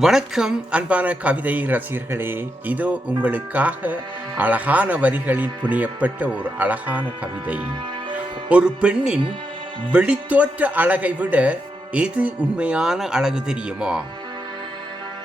வணக்கம் அன்பான கவிதை ரசிகர்களே. இதோ உங்களுக்காக அழகான வரிகளில் புனியப்பட்ட ஒரு அழகான கவிதை. ஒரு பெண்ணின் வெளித்தோற்ற அழகை விட எது உண்மையான அழகு தெரியுமா?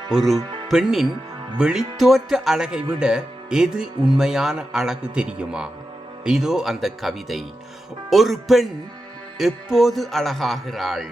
ஒரு பெண்ணின் வெளித்தோற்ற அழகை விட எது உண்மையான அழகு தெரியுமா? இதோ அந்த கவிதை. ஒரு பெண் எப்போது அழகாகிறாள்?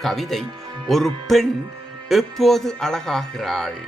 கவிதை. ஒரு பெண் எப்போது அழகாகிறாள்?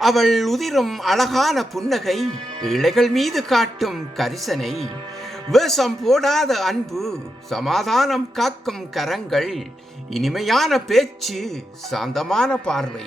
அவள் உதிரும் அழகான புன்னகை இழைகள் மீது காட்டும் கரிசனை வேஷம் போடாத அன்பு சமாதானம் காக்கும் கரங்கள் இனிமையான பேச்சு சாந்தமான பார்வை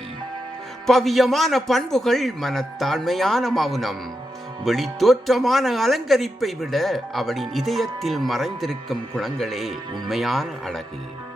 பவியமான பண்புகள் மனத்தாழ்மையான மௌனம் வெளித்தோற்றமான அலங்கரிப்பை விட அவளின் இதயத்தில் மறைந்திருக்கும் குணங்களே உண்மையான அழகு.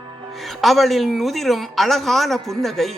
அவளின் உதிரும் அழகான புன்னகை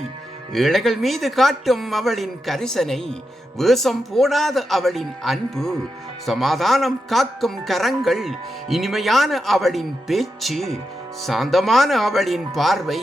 ஏழைகள் மீது காட்டும் அவளின் கரிசனை வேஷம் போடாத அவளின் அன்பு சமாதானம் காக்கும் கரங்கள் இனிமையான அவளின் பேச்சு சாந்தமான அவளின் பார்வை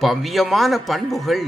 பவ்யமான பண்புகள்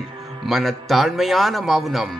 மனத்தாழ்மையான மௌனம்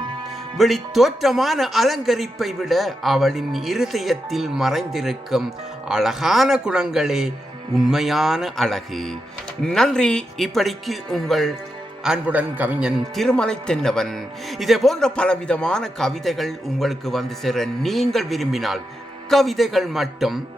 வெளித்தோற்றமான அலங்கரிப்பை விட அவளின் இருதயத்தில் மறைந்திருக்கும் அழகான குணங்களே உண்மையான அழகு. நன்றி இப்படிக்கு உங்கள் அன்புடன் கவிஞன் திருமலை தென்னவன். இதே போன்ற பலவிதமான கவிதைகள் உங்களுக்கு வந்து சேர நீங்கள் விரும்பினால் கவிதைகள் மட்டும்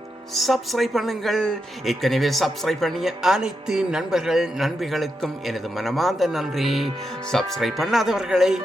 சப்ஸ்கிரைப் பண்ணுங்கள். ஏற்கனவே சப்ஸ்கிரைப் பண்ணிய அனைத்து நண்பர்கள் நண்பிகளுக்கும் எனது மனமார்ந்த நன்றி. சப்ஸ்கிரைப் பண்ணாதவர்களை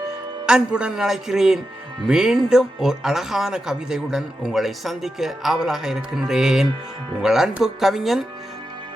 அன்புடன் அழைக்கிறேன். மீண்டும் ஒரு அழகான கவிதையுடன் உங்களை சந்திக்க ஆவலாக இருக்கின்றேன். உங்கள் அன்பு கவிஞன்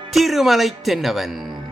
திருமலை தென்னவன்.